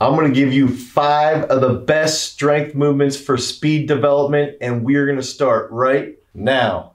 I'm gonna give you five of the best strength movements for speed development, and we're gonna start right now.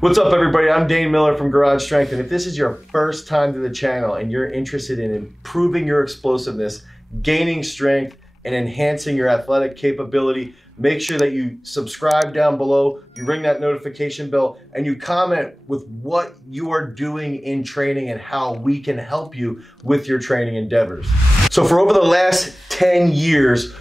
What's up everybody? I'm Dane Miller from Garage Strength and if this is your first time to the channel and you're interested in improving your explosiveness, gaining strength, and enhancing your athletic capability, make sure that you subscribe down below, you ring that notification bell, and you comment with what you are doing in training and how we can help you with your training endeavors. So for over the last 10 years,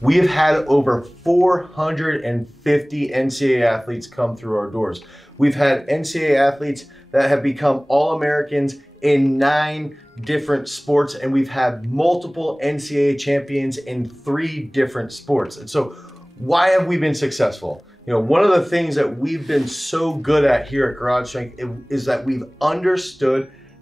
we have had over 450 NCAA athletes come through our doors. We've had NCAA athletes that have become All-Americans in nine different sports, and we've had multiple NCAA champions in three different sports. And so why have we been successful? You know, one of the things that we've been so good at here at Garage Strength is that we've understood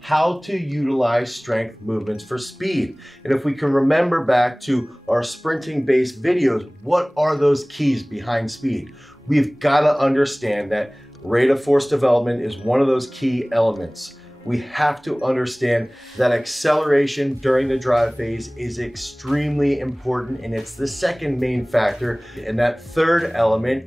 how to utilize strength movements for speed. And if we can remember back to our sprinting based videos, what are those keys behind speed? We've got to understand that Rate of force development is one of those key elements. We have to understand that acceleration during the drive phase is extremely important and it's the second main factor. And that third element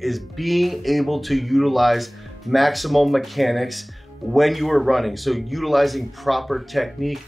is being able to utilize maximum mechanics when you are running. So utilizing proper technique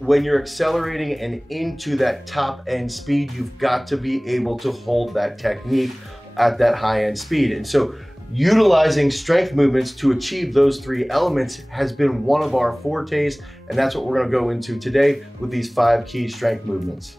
when you're accelerating and into that top end speed, you've got to be able to hold that technique at that high end speed. And so utilizing strength movements to achieve those three elements has been one of our fortes, and that's what we're gonna go into today with these five key strength movements.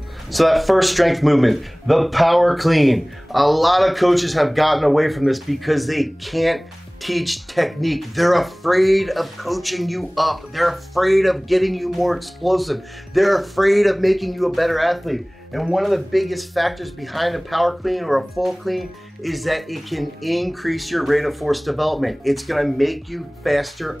So that first strength movement, the power clean. A lot of coaches have gotten away from this because they can't teach technique. They're afraid of coaching you up. They're afraid of getting you more explosive. They're afraid of making you a better athlete. And one of the biggest factors behind a power clean or a full clean is that it can increase your rate of force development. It's gonna make you faster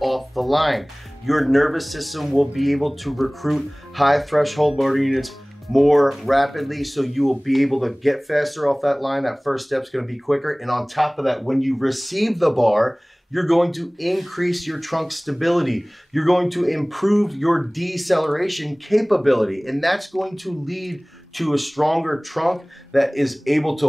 off the line. Your nervous system will be able to recruit high threshold motor units more rapidly so you will be able to get faster off that line. That first step's gonna be quicker. And on top of that, when you receive the bar, you're going to increase your trunk stability. You're going to improve your deceleration capability. And that's going to lead to a stronger trunk that is able to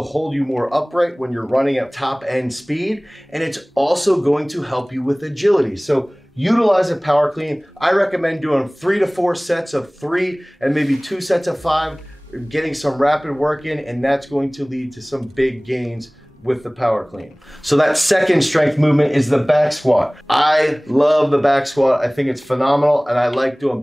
hold you more upright when you're running at top end speed. And it's also going to help you with agility. So utilize a power clean. I recommend doing three to four sets of three and maybe two sets of five, getting some rapid work in, and that's going to lead to some big gains with the power clean. So that second strength movement is the back squat. I love the back squat. I think it's phenomenal and I like doing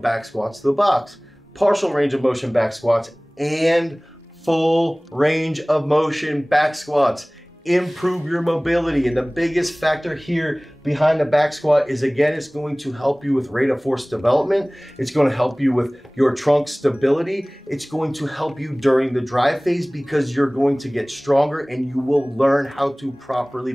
back squats to the box. Partial range of motion back squats and full range of motion back squats. Improve your mobility. And the biggest factor here behind the back squat is again, it's going to help you with rate of force development. It's going to help you with your trunk stability. It's going to help you during the drive phase because you're going to get stronger and you will learn how to properly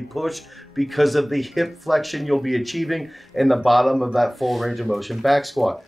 push because of the hip flexion you'll be achieving in the bottom of that full range of motion back squat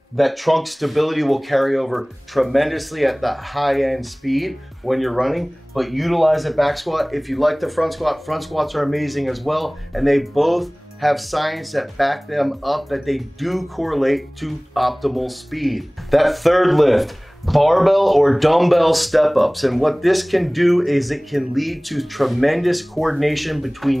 that trunk stability will carry over tremendously at that high end speed when you're running, but utilize the back squat. If you like the front squat, front squats are amazing as well. And they both have science that back them up that they do correlate to optimal speed. That third lift, barbell or dumbbell step ups. And what this can do is it can lead to tremendous coordination between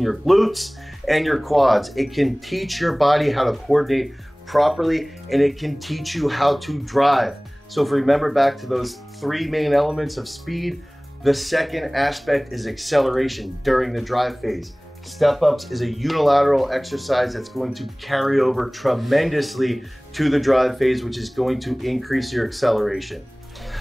your glutes and your quads. It can teach your body how to coordinate properly and it can teach you how to drive. So if we remember back to those three main elements of speed, the second aspect is acceleration during the drive phase. Step ups is a unilateral exercise that's going to carry over tremendously to the drive phase, which is going to increase your acceleration.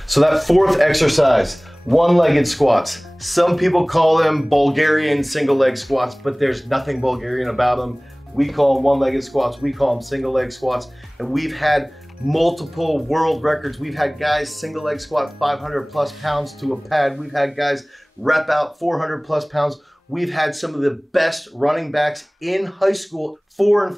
So that fourth exercise, one-legged squats. Some people call them Bulgarian single leg squats, but there's nothing Bulgarian about them. We call them one-legged squats. We call them single leg squats. And we've had multiple world records. We've had guys single leg squat 500 plus pounds to a pad. We've had guys rep out 400 plus pounds. We've had some of the best running backs in high school, four and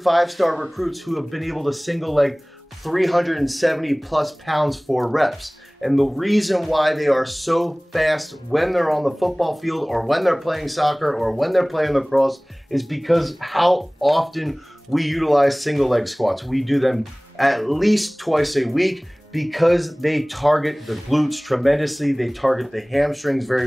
five star recruits who have been able to single leg 370 plus pounds for reps. And the reason why they are so fast when they're on the football field or when they're playing soccer or when they're playing lacrosse is because how often we utilize single leg squats. We do them at least twice a week because they target the glutes tremendously, they target the hamstrings very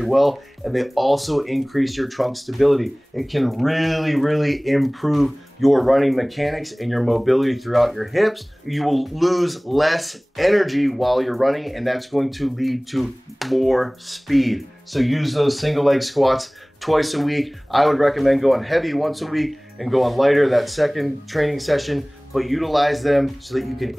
well, and they also increase your trunk stability. It can really, really improve your running mechanics and your mobility throughout your hips. You will lose less energy while you're running, and that's going to lead to more speed. So use those single leg squats twice a week. I would recommend going heavy once a week and going lighter that second training session but utilize them so that you can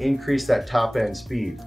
increase that top end speed.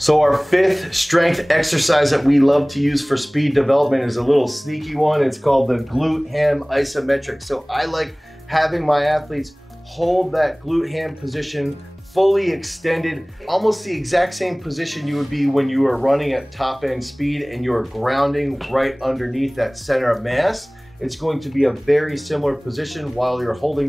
So our fifth strength exercise that we love to use for speed development is a little sneaky one. It's called the glute ham isometric. So I like having my athletes hold that glute ham position fully extended, almost the exact same position you would be when you are running at top end speed and you're grounding right underneath that center of mass. It's going to be a very similar position while you're holding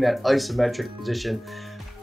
that isometric position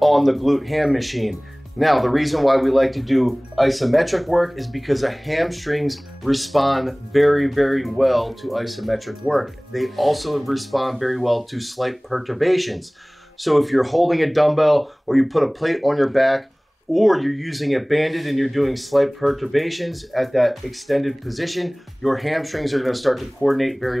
on the glute ham machine. Now, the reason why we like to do isometric work is because the hamstrings respond very, very well to isometric work. They also respond very well to slight perturbations. So if you're holding a dumbbell or you put a plate on your back or you're using a banded and you're doing slight perturbations at that extended position, your hamstrings are gonna start to coordinate very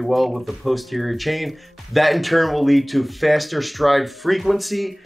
well with the posterior chain. That in turn will lead to faster stride frequency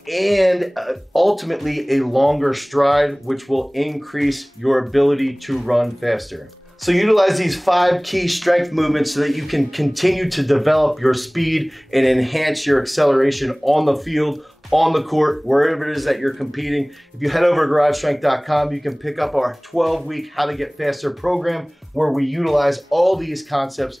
and uh, ultimately a longer stride, which will increase your ability to run faster. So utilize these five key strength movements so that you can continue to develop your speed and enhance your acceleration on the field, on the court, wherever it is that you're competing. If you head over to garagestrength.com, you can pick up our 12 week How to Get Faster program where we utilize all these concepts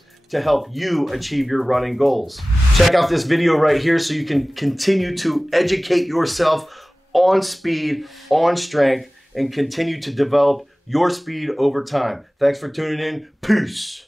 to help you achieve your running goals. Check out this video right here so you can continue to educate yourself on speed, on strength, and continue to develop your speed over time. Thanks for tuning in. Peace.